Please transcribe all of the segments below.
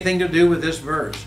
anything to do with this verse?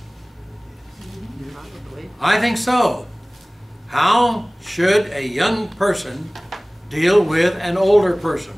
I think so. How should a young person deal with an older person?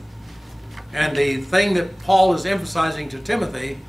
And the thing that Paul is emphasizing to Timothy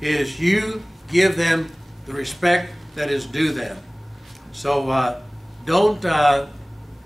is you give them the respect that is due them. So uh, don't uh,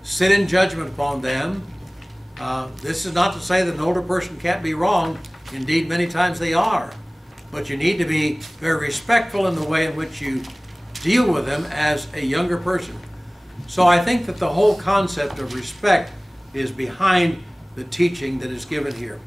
sit in judgment upon them. Uh, this is not to say that an older person can't be wrong. Indeed, many times they are. But you need to be very respectful in the way in which you deal with them as a younger person. So I think that the whole concept of respect is behind the teaching that is given here.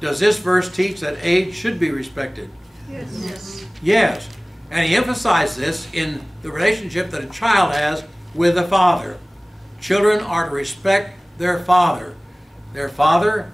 Does this verse teach that age should be respected? Yes. Yes. yes. And he emphasized this in the relationship that a child has with a father. Children are to respect their father. Their father,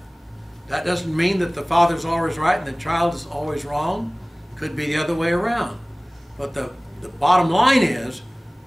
that doesn't mean that the father's always right and the child is always wrong. Could be the other way around. But the, the bottom line is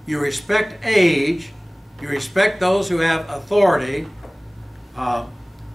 you respect age, you respect those who have authority, uh,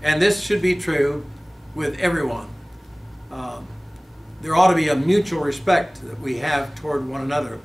and this should be true with everyone. Um, there ought to be a mutual respect that we have toward one another.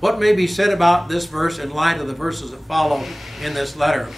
What may be said about this verse in light of the verses that follow in this letter?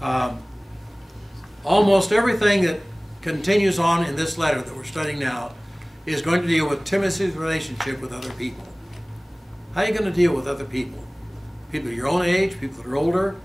Um, almost everything that continues on in this letter that we're studying now is going to deal with Timothy's relationship with other people. How are you going to deal with other people? People your own age, people that are older,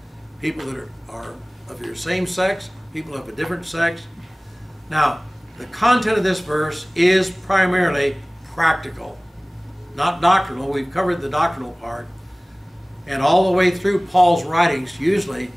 people that are, are of your same sex, people of a different sex. Now, the content of this verse is primarily practical, not doctrinal. We've covered the doctrinal part. And all the way through Paul's writings, usually,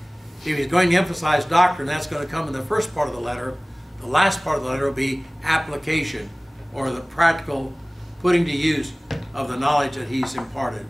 if he's going to emphasize doctrine, that's going to come in the first part of the letter. The last part of the letter will be application, or the practical putting to use of the knowledge that he's imparted.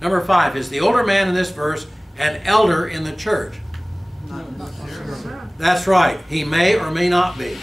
Number five, is the older man in this verse an elder in the church? That's right. He may or may not be.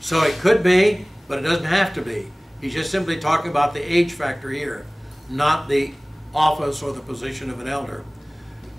So it could be, but it doesn't have to be. He's just simply talking about the age factor here, not the office or the position of an elder.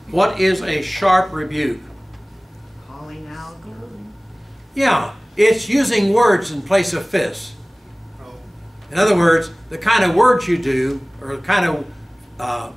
What is a sharp rebuke? Calling out. Yeah, it's using words in place of fists. In other words, the kind of words you do, or the kind of uh,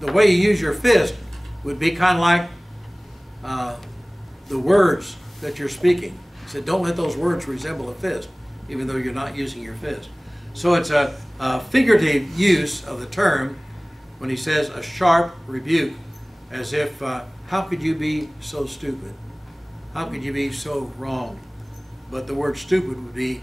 the way you use your fist, would be kind of like uh, the words that you're speaking. He said, don't let those words resemble a fist, even though you're not using your fist. So it's a, a figurative use of the term when he says a sharp rebuke, as if, uh, how could you be so stupid? How could you be so wrong? But the word stupid would be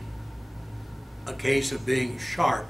a case of being sharp,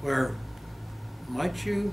where might you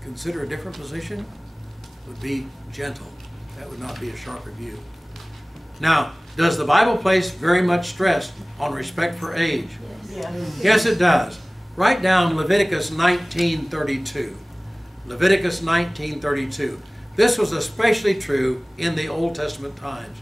consider a different position? Would be gentle. That would not be a sharp rebuke. Now, does the Bible place very much stress on respect for age? Yes. Yes, it does. Write down Leviticus 19:32. Leviticus 19:32. This was especially true in the Old Testament times.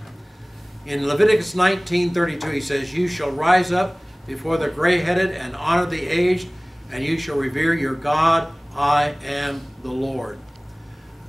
In Leviticus 19:32 he says, "You shall rise up before the gray-headed and honor the aged, and you shall revere your God. I am the Lord."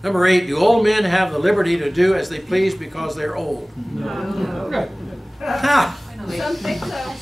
Number 8, do old men have the liberty to do as they please because they're old? No. Ha! Some think so.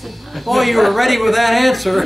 Boy, you were ready with that answer.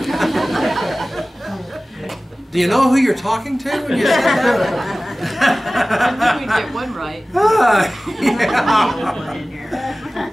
Do you know who you're talking to when you said that? we get one right. Ah, yeah.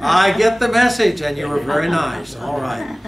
I get the message, and you were very nice. All right.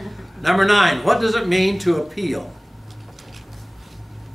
Number nine, what does it mean to appeal?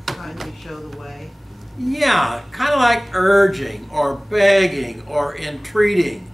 Kindly show the way. Yeah, kind of like urging or begging or entreating.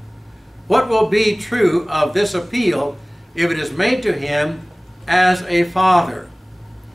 What will be true of this appeal if it is made to him as a father?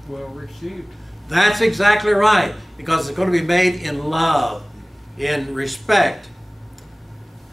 well received. That's exactly right, because it's going to be made in love, in respect.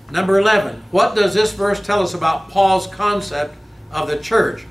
Number 11, what does this verse tell us about Paul's concept of the church?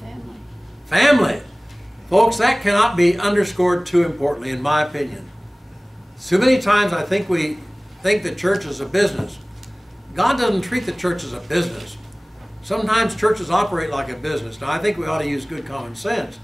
Family. Family. Folks, that cannot be underscored too importantly, in my opinion. So many times I think we think the church is a business. God doesn't treat the church as a business. Sometimes churches operate like a business. Now, I think we ought to use good common sense.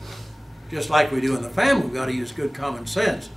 Just like we do in the family, we ought to use good common sense.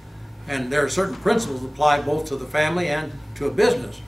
And there are certain principles apply both to the family and to a business.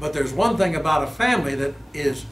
But there's one thing about a family that is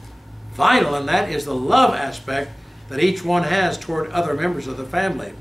vital, and that is the love aspect that each one has toward other members of the family.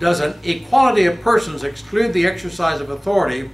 Does an equality of persons exclude the exercise of authority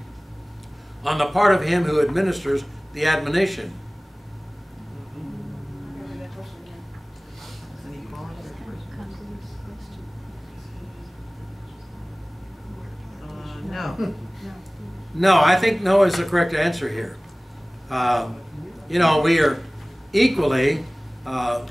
on the part of him who administers the admonition? An equality of persons. Uh, no. No, I think no is the correct answer here. Uh, You know, we are equally uh,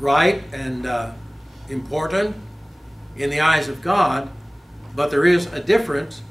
right and uh, important in the eyes of God, but there is a difference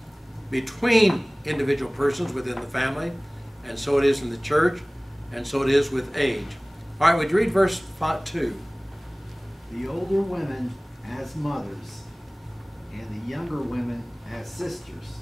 between individual persons within the family, and so it is in the church, and so it is with age. All right, would you read verse fi- 2? The older women as mothers, and the younger women as sisters,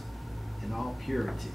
in all purity.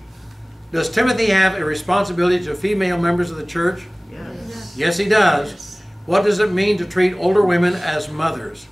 Does Timothy have a responsibility to female members of the church? Yes. Yes, he does. What does it mean to treat older women as mothers?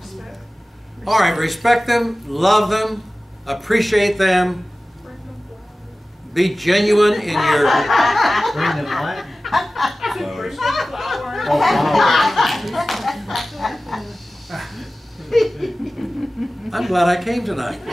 Respect. All right, respect them, love them, appreciate them, be genuine in your. Bring them what? Oh, I'm glad I came tonight.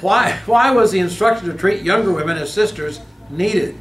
why, why was the instruction to treat younger women as sisters needed?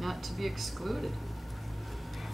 Not to be excluded.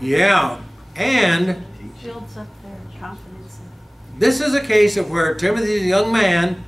Yeah, and Builds up their confidence. this is a case of where Timothy is a young man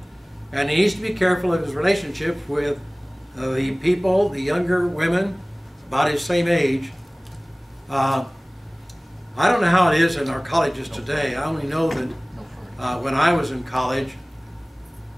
and he needs to be careful of his relationship with uh, the people, the younger women, about his same age. Uh, I don't know how it is in our colleges today. I only know that uh, when I was in college,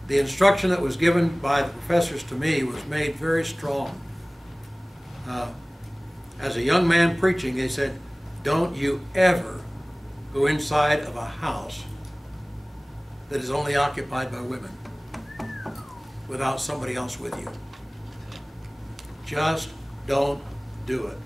the instruction that was given by the professors to me was made very strong. Uh, as a young man preaching, they said, Don't you ever go inside of a house that is only occupied by women without somebody else with you. Just don't do it.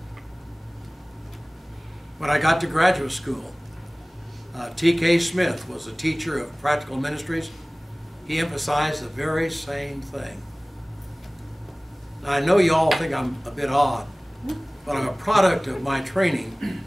When I got to graduate school, uh, T.K. Smith was a teacher of practical ministries. He emphasized the very same thing. Now, I know you all think I'm a bit odd, but I'm a product of my training.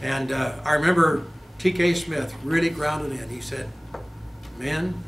And uh, I remember T.K. Smith really grounded in. He said, Men,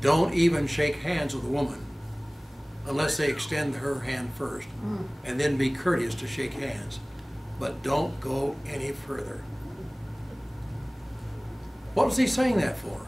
don't even shake hands with a woman unless they extend her hand first, and then be courteous to shake hands. But don't go any further. What was he saying that for?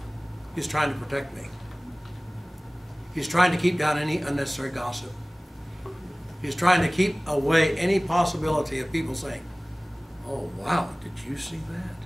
He's trying to protect me. He's trying to keep down any unnecessary gossip. He's trying to keep away any possibility of people saying, Oh, wow, did you see that?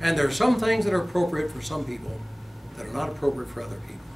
And there are some things that are appropriate for some people that are not appropriate for other people.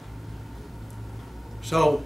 So,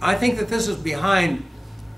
I think that this is behind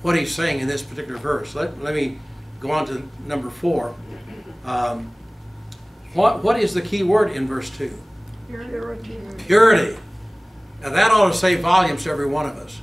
what he's saying in this particular verse. Let, let me go on to number four. Um, what, what is the key word in verse 2? Purity. Purity. Now that ought to say volumes to every one of us.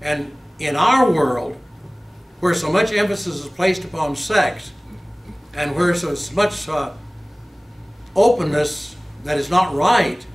And in our world, where so much emphasis is placed upon sex, and where so much uh, openness that is not right,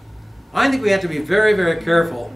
I think we have to be very, very careful.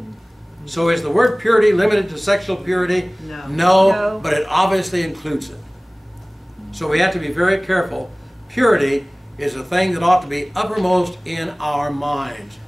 So is the word purity limited to sexual purity? No. No, No. but it obviously includes it. So we have to be very careful. Purity is a thing that ought to be uppermost in our minds.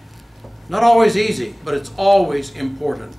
Not always easy, but it's always important.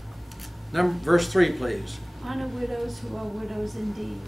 Number, verse 3, please. Honor widows who are widows indeed.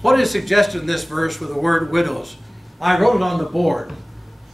What is suggested in this verse with the word widows? I wrote it on the board.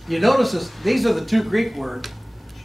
You notice this, these are the two Greek words.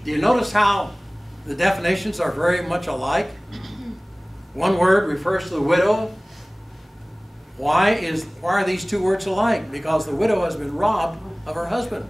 Do you notice how the definitions are very much alike? One word refers to the widow. Why is why are these two words alike? Because the widow has been robbed of her husband.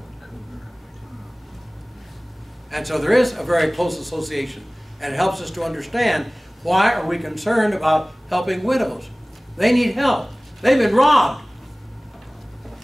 And so there is a very close association. And it helps us to understand why are we concerned about helping widows? They need help. They've been robbed.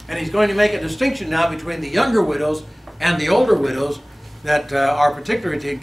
And he's going to make a distinction now between the younger widows and the older widows that uh, are particularly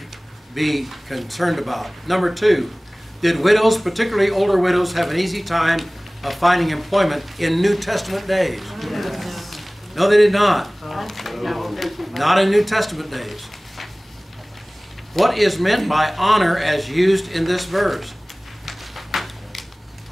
be concerned about. Number two, did widows, particularly older widows, have an easy time of finding employment in New Testament days? No, they did not. Not in New Testament days. what is meant by honor as used in this verse.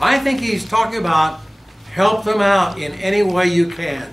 I think he's talking about help them out in any way you can.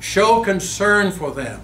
Show concern for them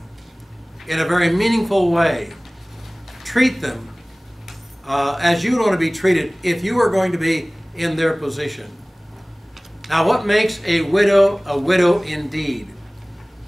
in a very meaningful way. Treat them uh, as you would want to be treated if you were going to be in their position. Now, what makes a widow a widow indeed?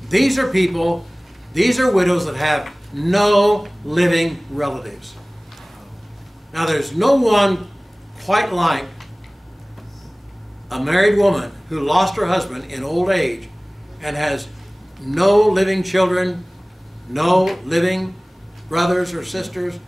These are people, these are widows that have no living relatives. Now, there's no one quite like a married woman who lost her husband in old age and has no living children, no living brothers or sisters,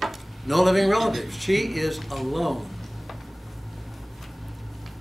no living relatives. She is alone.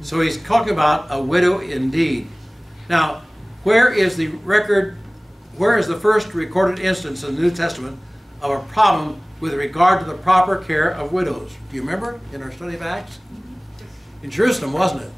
So he's talking about a widow indeed. Now, where is the record, where is the first recorded instance in the New Testament of a problem with regard to the proper care of widows? Do you remember in our study of Acts? In Jerusalem, wasn't it?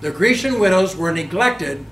The Grecian widows were neglected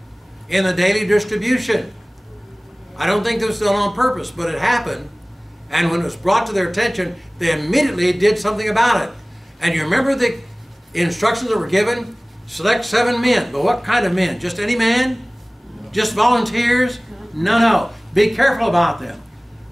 in the daily distribution. I don't think this was done on purpose, but it happened. And when it was brought to their attention, they immediately did something about it. And you remember the instructions that were given? Select seven men. But what kind of men? Just any man? Just volunteers? No, no. Be careful about them.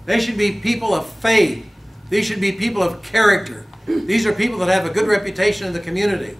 They should be people of faith. These should be people of character. These are people that have a good reputation in the community.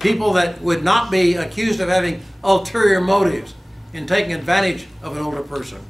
People that would not be accused of having ulterior motives in taking advantage of an older person.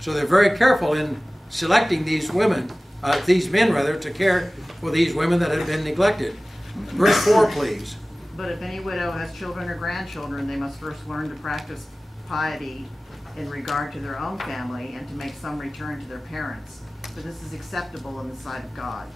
So they're very careful in selecting these women, uh, these men rather, to care for these women that have been neglected. Verse 4, please. But if any widow has children or grandchildren, they must first learn to practice piety in regard to their own family and to make some return to their parents. For this is acceptable in the sight of God.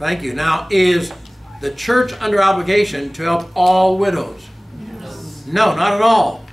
Thank you. Now, is the church under obligation to help all widows? No, not at all.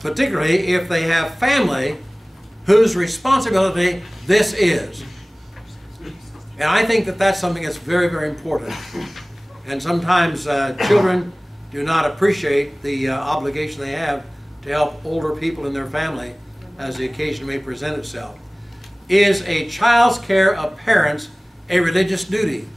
Particularly if they have family whose responsibility this is. And I think that that's something that's very, very important. And sometimes uh, children do not appreciate the uh, obligation they have to help older people in their family as the occasion may present itself. Is a child's care of parents a religious duty?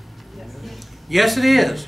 Yes, it is.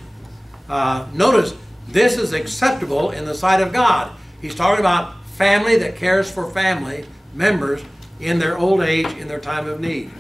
Uh, notice, this is acceptable in the sight of God. He's talking about family that cares for family members in their old age, in their time of need.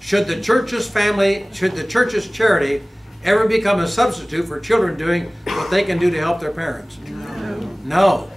Should the church's family, should the church's charity ever become a substitute for children doing what they can do to help their parents? No. No.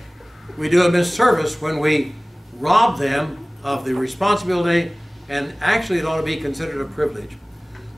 We do a misservice when we rob them of the responsibility, and actually it ought to be considered a privilege.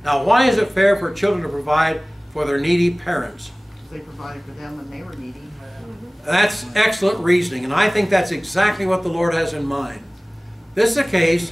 Now, why is it fair for children to provide for their needy parents? They provided for them when they were needy. That's excellent reasoning, and I think that's exactly what the Lord has in mind. This is a case,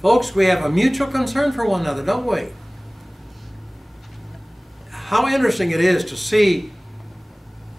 folks, we have a mutual concern for one another, don't we? How interesting it is to see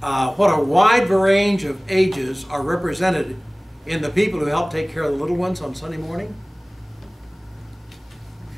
uh, what a wide range of ages are represented in the people who help take care of the little ones on Sunday morning.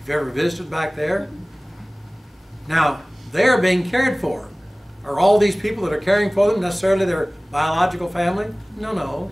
If you've ever visited back there, now they are being cared for. Are all these people that are caring for them necessarily their biological family? No, no.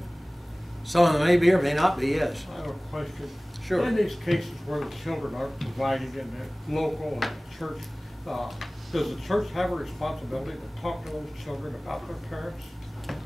Some of them may be or may not be, yes. I have a question. Sure. In these cases where the children aren't provided in the local and church, uh, does the church have a responsibility to talk to those children about their parents?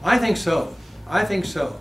I think so. I think so.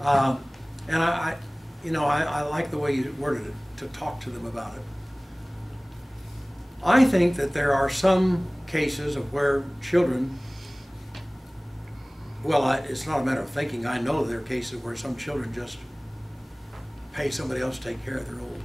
Um, and I, I you know, I, I like the way you worded it, to talk to them about it. I think that there are some cases of where children, well, I, it's not a matter of thinking. I know there are cases where some children just pay somebody else to take care of their old,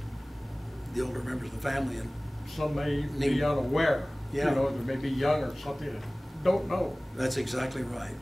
the older members of the family, and Some may Need- be unaware, Yeah. you know, they may be young or something, and don't know. That's exactly right.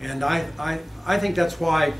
And I, I, I think that's why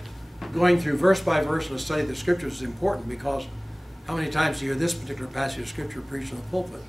going through verse by verse in a study of the scriptures is important because how many times do you hear this particular passage of scripture preached in the pulpit?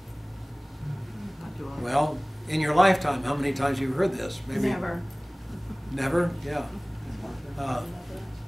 Not too long. Well, in your lifetime, how many times you've you heard this? Maybe Never. Never? Yeah. Uh,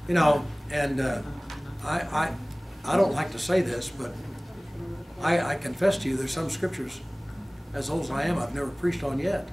You know, and uh, I, I, I don't like to say this, but I, I confess to you, there's some scriptures, as old as I am, I've never preached on yet.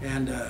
And uh,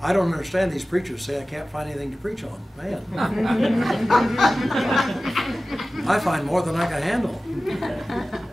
I don't understand these preachers say I can't find anything to preach on. Man. I find more than I can handle.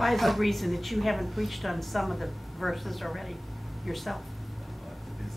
Why is the reason that you haven't preached on some of the verses already yourself?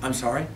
I'm sorry?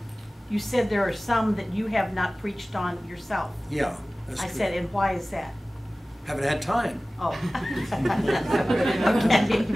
You said there are some that you have not preached on yourself. Yeah. that's I true. said, and why is that? Haven't had time. Oh. Okay.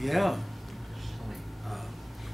Yeah. Uh,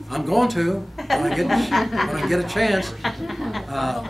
I'm going to, when I get, when I get a chance. Uh,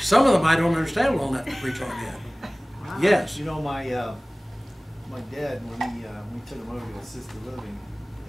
Some of them I don't understand well enough to preach on yet. Yes. You know, my, uh, my dad, when he, uh, we took him over to assisted living,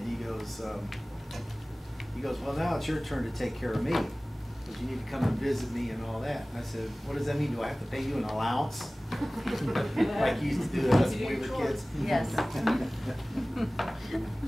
and he goes, um, he goes, well, now it's your turn to take care of me, because you need to come and visit me and all that. And I said, what does that mean? Do I have to pay you an allowance? Like you used to do to us when we were kids? Yes.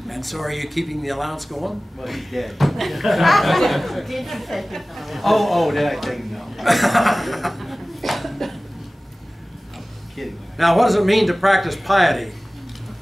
And so are you keeping the allowance going? Well, he's dead. Did you take it? Oh, oh, did I take him? No. Kidding. Now, what does it mean to practice piety?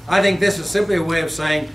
I think this is simply a way of saying,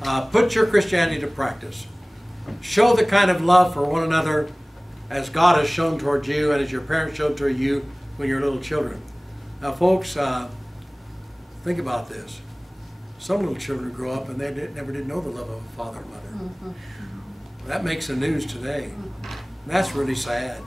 uh, put your Christianity to practice. Show the kind of love for one another as God has shown toward you and as your parents showed toward you when you were little children. Now, folks, uh, think about this. Some little children grow up and they did, never did know the love of a father and mother. That makes the news today. And that's really sad.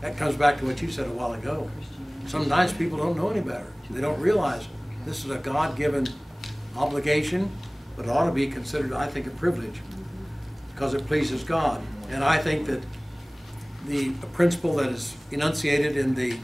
That comes back to what you said a while ago. Sometimes people don't know any better. They don't realize this is a God-given obligation, but it ought to be considered, I think, a privilege because it pleases God. And I think that the principle that is enunciated in the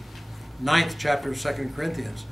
ninth chapter of Second Corinthians,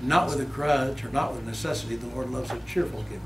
not with a grudge or not with necessity, the Lord loves a cheerful giver.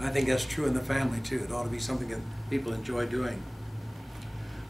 I think that's true in the family too. It ought to be something that people enjoy doing.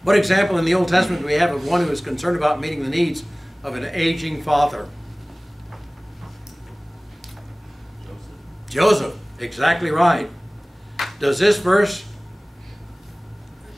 What example in the Old Testament do we have of one who is concerned about meeting the needs of an aging father? Joseph, Joseph, exactly right. Does this verse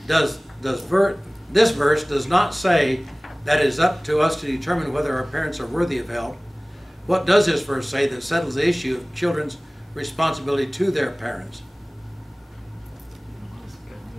does does ver, this verse does not say that it is up to us to determine whether our parents are worthy of help. What does this verse say that settles the issue of children's responsibility to their parents?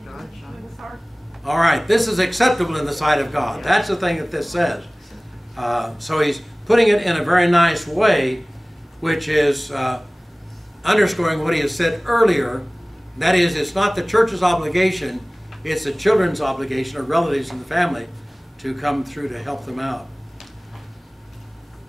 God, Sean. All right, this is acceptable in the sight of God. That's the thing that this says. Uh, so he's putting it in a very nice way, which is uh, underscoring what he has said earlier. That is, it's not the church's obligation, it's the children's obligation or relatives in the family to come through to help them out.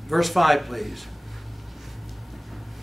Verse 5, please.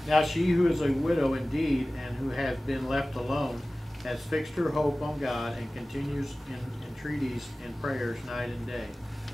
Now she who is a widow indeed, and who has been left alone, has fixed her hope on God, and continues in entreaties and prayers night and day.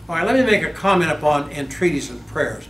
All right, let me make a comment upon entreaties and prayers.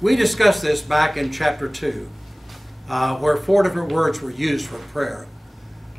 We discussed this back in chapter 2, uh, where four different words were used for prayer.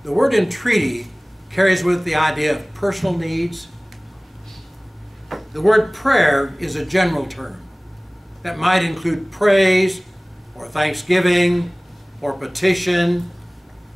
The word entreaty carries with it the idea of personal needs. The word prayer is a general term that might include praise or thanksgiving or petition,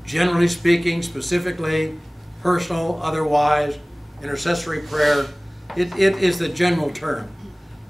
generally speaking, specifically, personal, otherwise, intercessory prayer. It, it is the general term.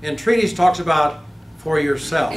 And Entreaties talks about for yourself.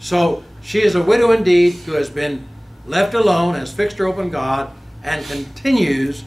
So she is a widow indeed who has been left alone, has fixed her open God, and continues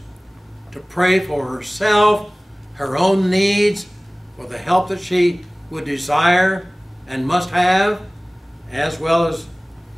to pray for herself, her own needs, for the help that she would desire and must have, as well as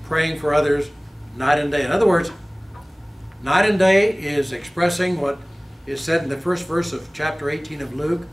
praying for others night and day. In other words, night and day is expressing what is said in the first verse of chapter 18 of Luke.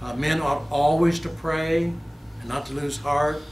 Uh, men ought always to pray and not to lose heart.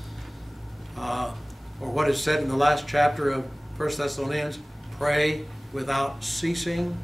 Uh, or what is said in the last chapter of 1 Thessalonians, pray without ceasing.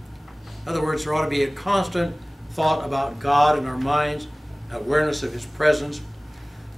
In other words, there ought to be a constant thought about God in our minds, awareness of His presence.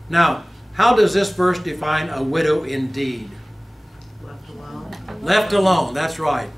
Now, how does this verse define a widow indeed? Left alone. Left alone, that's right.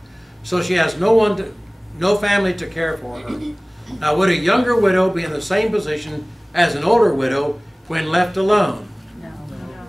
So she has no one, to, no family to care for her. Now, would a younger widow be in the same position as an older widow when left alone? No.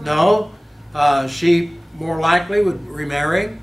No. Uh, she more likely would remarry,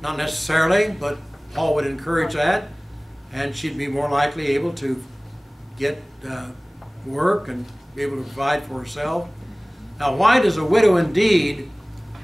not necessarily, but Paul would encourage that, and she'd be more likely able to get uh, work and be able to provide for herself. Now, why does a widow indeed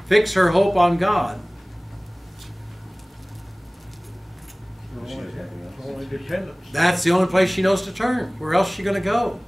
fix her hope on God? That's the only place she knows to turn. Where else is she gonna go?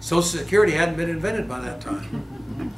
Social Security hadn't been invented by that time.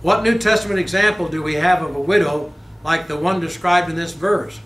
What New Testament example do we have of a widow like the one described in this verse?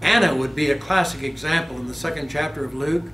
Anna would be a classic example in the second chapter of Luke.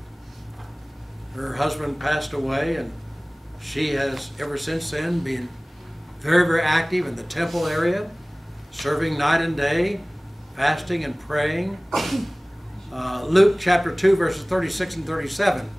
Her husband passed away, and she has ever since then been very, very active in the temple area, serving night and day, fasting and praying. Uh, Luke chapter 2, verses 36 and 37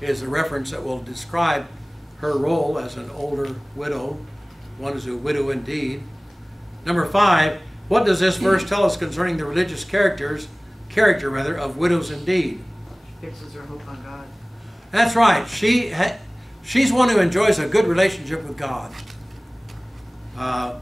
is a reference that will describe her role as an older widow. One is a widow indeed. Number five, what does this verse tell us concerning the religious characters, character rather, of widows indeed? She fixes her hope on God. That's right. She ha- she's one who enjoys a good relationship with God. Uh,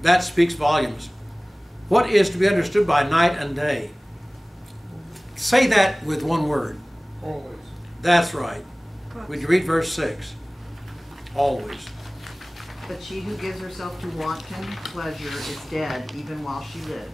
that speaks volumes. What is to be understood by night and day? Say that with one word. Always. That's right. Would you read verse 6? Always. But she who gives herself to wanton pleasure is dead even while she lives.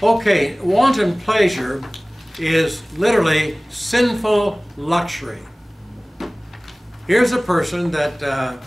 Okay, wanton pleasure is literally sinful luxury. Here's a person that uh,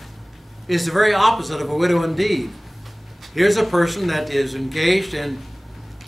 is the very opposite of a widow indeed. Here's a person that is engaged in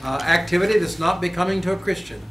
uh, activity that's not becoming to a Christian.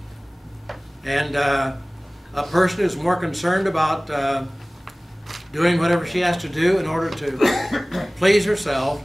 And uh, a person who's more concerned about uh, doing whatever she has to do in order to please herself.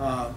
Uh,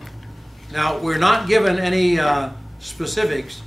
now, we're not given any uh, specifics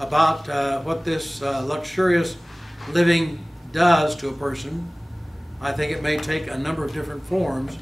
about uh, what this luxurious living does to a person. I think it may take a number of different forms,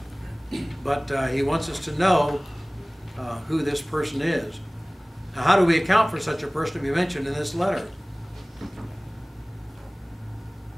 but uh, he wants us to know uh, who this person is. Now, how do we account for such a person to be mentioned in this letter?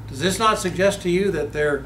Does this not suggest to you that there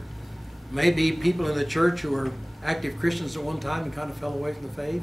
may be people in the church who were active Christians at one time and kind of fell away from the faith?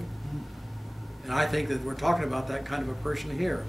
And I think that we're talking about that kind of a person here.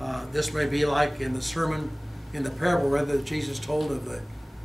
Uh, this may be like in the sermon, in the parable rather that Jesus told of the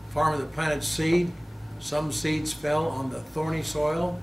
farmer that planted seed. Some seeds fell on the thorny soil,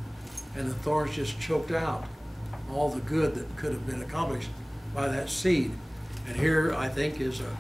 and the thorns just choked out all the good that could have been accomplished by that seed. And here, I think, is a,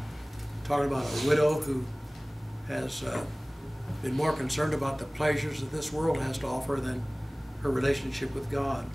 talking about a widow who has uh, been more concerned about the pleasures that this world has to offer than her relationship with God.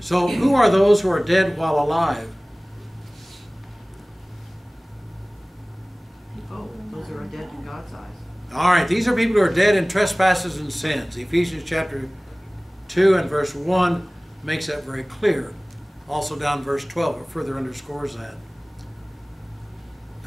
So, who are those who are dead while alive? Oh, those who are dead in God's eyes. All right, these are people who are dead in trespasses and sins. Ephesians chapter 2 and verse 1 makes that very clear. Also down verse 12, it further underscores that.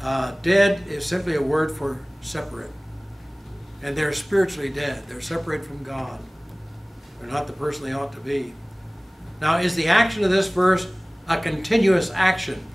Uh, dead is simply a word for separate. And they're spiritually dead. They're separated from God. They're not the person they ought to be. Now, is the action of this verse a continuous action?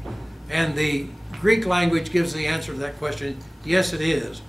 And the Greek language gives the answer to that question yes, it is.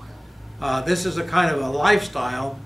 Uh, this is a kind of a lifestyle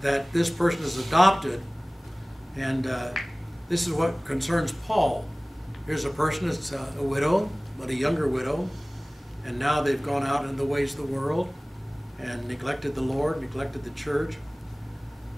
that this person has adopted, and uh, this is what concerns Paul. Here's a person that's uh, a widow, but a younger widow, and now they've gone out in the ways of the world and neglected the Lord, neglected the church.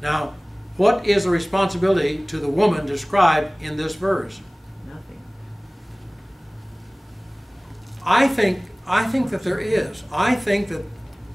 Now, what is the responsibility to the woman described in this verse? Nothing. I think I think that there is. I think that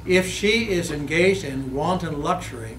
if she is engaged in wanton luxury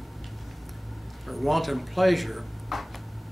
or wanton pleasure,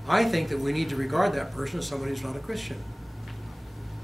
I think that we need to regard that person as somebody who's not a Christian.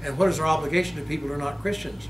And what is our obligation to people who are not Christians?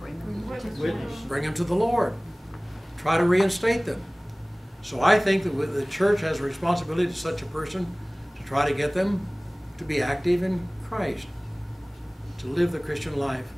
Bring them to Witness. Bring them to the Lord. Try to reinstate them. So I think that the church has a responsibility to such a person to try to get them to be active in Christ, to live the Christian life.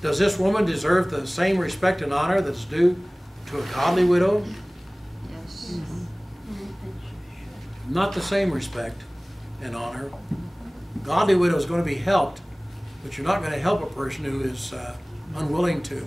Does this woman deserve the same respect and honor that's due to a godly widow? Yes. Not the same respect and honor. Godly widow is going to be helped, but you're not going to help a person who is uh, unwilling to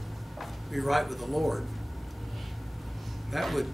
be right with the Lord. That would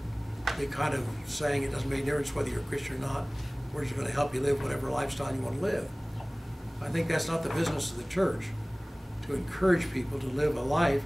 be kind of saying it doesn't make a difference whether you're a Christian or not. We're just going to help you live whatever lifestyle you want to live. I think that's not the business of the church, to encourage people to live a life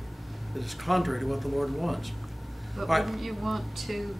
that is contrary to what the Lord wants. But Right. wouldn't you want to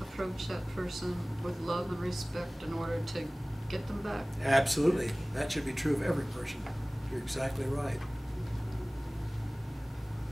approach that person with love and respect in order to get them back. Absolutely. That should be true of every person. You're exactly right.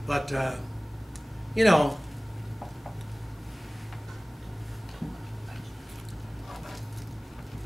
But, uh, you know,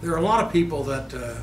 there are a lot of people that uh,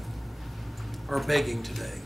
are begging today.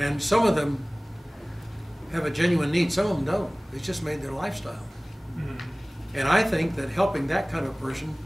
And some of them have a genuine need, some of them don't. It's just made their lifestyle. Mm-hmm. And I think that helping that kind of person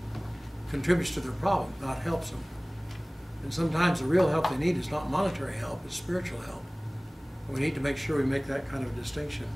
contributes to their problem, not helps them. And sometimes the real help they need is not monetary help, it's spiritual help. We need to make sure we make that kind of distinction.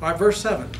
All right, verse 7.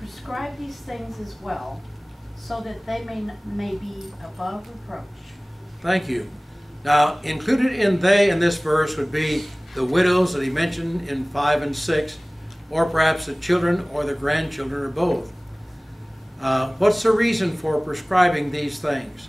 Prescribe these things as well, so that they may, may be above reproach. Thank you. Now, included in they in this verse would be the widows that he mentioned in 5 and 6, or perhaps the children or the grandchildren or both. Uh, what's the reason for prescribing these things?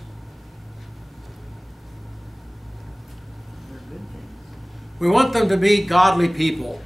We want them to be godly people.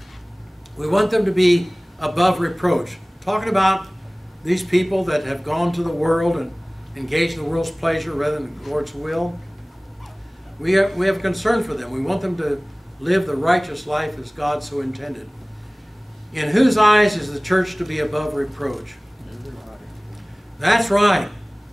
We want them to be above reproach. Talking about these people that have gone to the world and engaged in the world's pleasure rather than the Lord's will. We have, we have concern for them. We want them to live the righteous life as God so intended. In whose eyes is the church to be above reproach? That's right.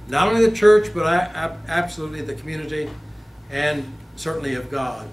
Not only the church, but I- absolutely the community and certainly of God.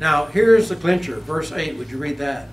Now, here's the clincher, verse 8. Would you read that?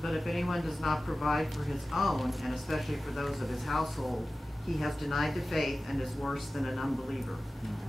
But if anyone does not provide for his own, and especially for those of his household, he has denied the faith and is worse than an unbeliever.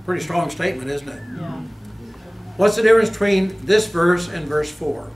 Pretty strong statement, isn't it? Yeah. What's the difference between this verse and verse 4?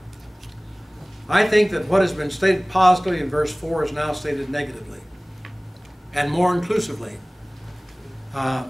I think that what has been stated positively in verse 4 is now stated negatively and more inclusively. Uh,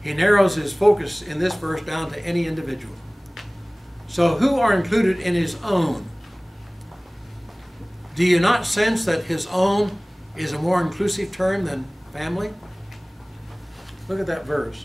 he narrows his focus in this verse down to any individual. So, who are included in his own? Do you not sense that his own is a more inclusive term than family? Look at that verse.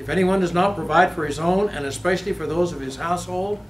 If anyone does not provide for his own, and especially for those of his household,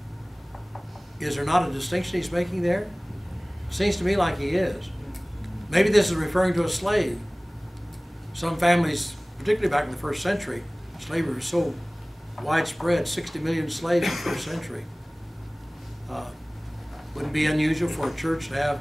is there not a distinction he's making there? Seems to me like he is. Maybe this is referring to a slave. Some families, particularly back in the first century, slavery was so widespread 60 million slaves in the first century. Uh, wouldn't be unusual for a church to have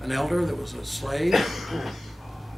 an elder that was a slave,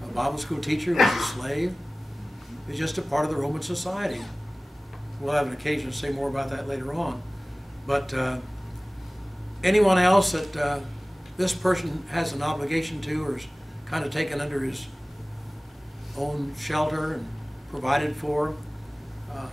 a Bible school teacher was a slave. It's just a part of the Roman society. We'll have an occasion to say more about that later on. But uh, anyone else that uh, this person has an obligation to or is kind of taken under his own shelter and provided for. Uh,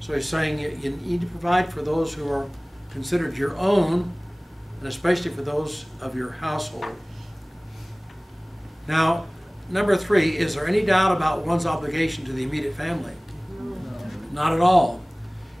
so he's saying you, you need to provide for those who are considered your own, and especially for those of your household. Now, number three, is there any doubt about one's obligation to the immediate family? No. Not at all.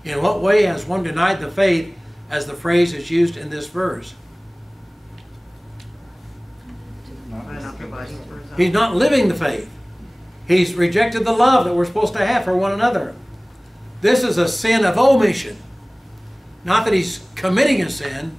In what way has one denied the faith as the phrase is used in this verse? By not providing for his own. He's not living the faith. He's rejected the love that we're supposed to have for one another. This is a sin of omission. Not that he's committing a sin,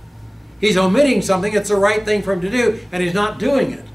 he's omitting something It's the right thing for him to do, and he's not doing it.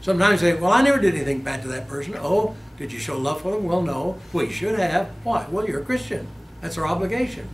Sometimes they say, Well, I never did anything bad to that person. Oh, did you show love for them? Well, no. Well, you should have. Why? Well, you're a Christian. That's our obligation.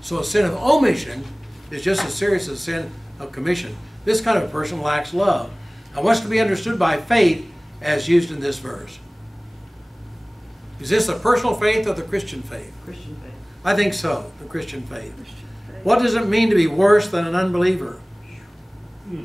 So a sin of omission is just as serious as a sin of commission. This kind of person lacks love. Now, what's to be understood by faith as used in this verse? Is this the personal faith or the Christian faith? Christian faith. I think so, the Christian faith. Christian faith. What does it mean to be worse than an unbeliever? Is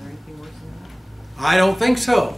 there anything worse than that? I don't think so.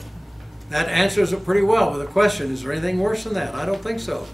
That answers it pretty well with a question Is there anything worse than that? I don't think so.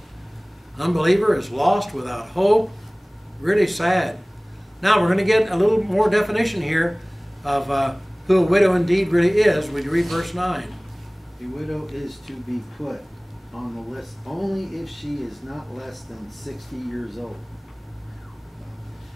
Unbeliever is lost without hope. Really sad. Now we're going to get a little more definition here of uh, who a widow indeed really is. Would you read verse 9? A widow is to be put on the list only if she is not less than sixty years old,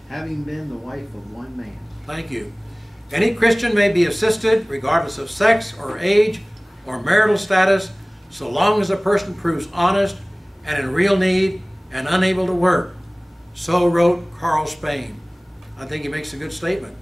having been the wife of one man. Thank you. Any Christian may be assisted, regardless of sex or age or marital status, so long as the person proves honest and in real need and unable to work. So wrote Carl Spain. I think he makes a good statement.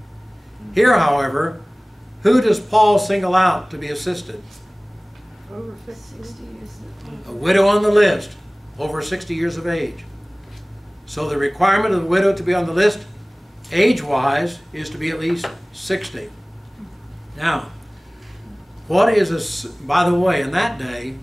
Here, however, who does Paul single out to be assisted? Over. Sixty years. A widow on the list, over 60 years of age. So the requirement of the widow to be on the list, age-wise, is to be at least 60. Now, what is a, s- by the way, in that day,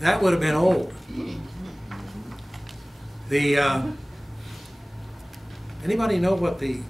that would have been old. The, uh, anybody know what the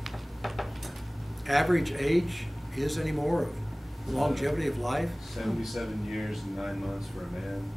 average age is anymore of longevity of life? Seventy-seven years and nine months for a man.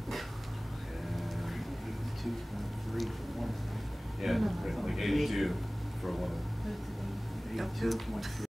Two point three for one. Yeah, like eighty-two for a woman. Eighty-two point three.